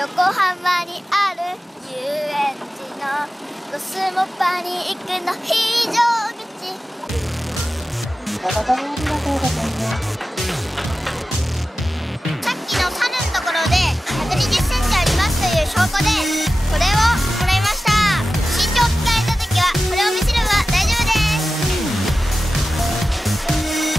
横浜にある遊園地のコスモパニ行クの非常口。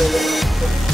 Música